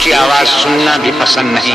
ऊँची आवाज़ सुनना भी पसंद नहीं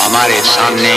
हमारे सामने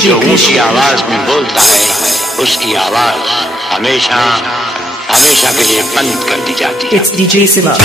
जो ऊँची आवाज़ में बोलता है उसकी आवाज़ हमेशा हमेशा के लिए बंद कर दी जाती है It's DJ Siva.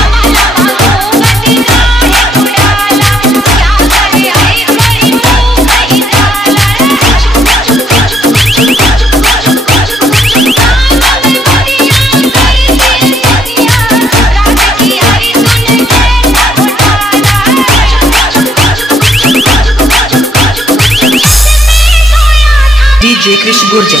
DJ Krish Gurjar.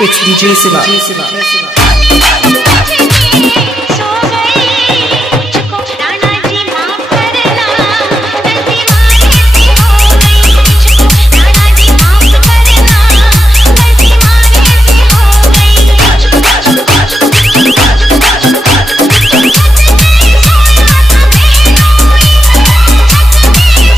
It's DJ Siva.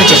Siva. DJ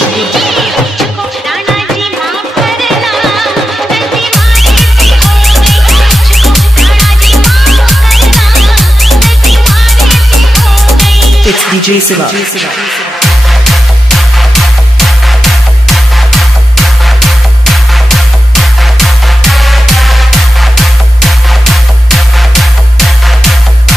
Krish. DJ Krish DJ Siva.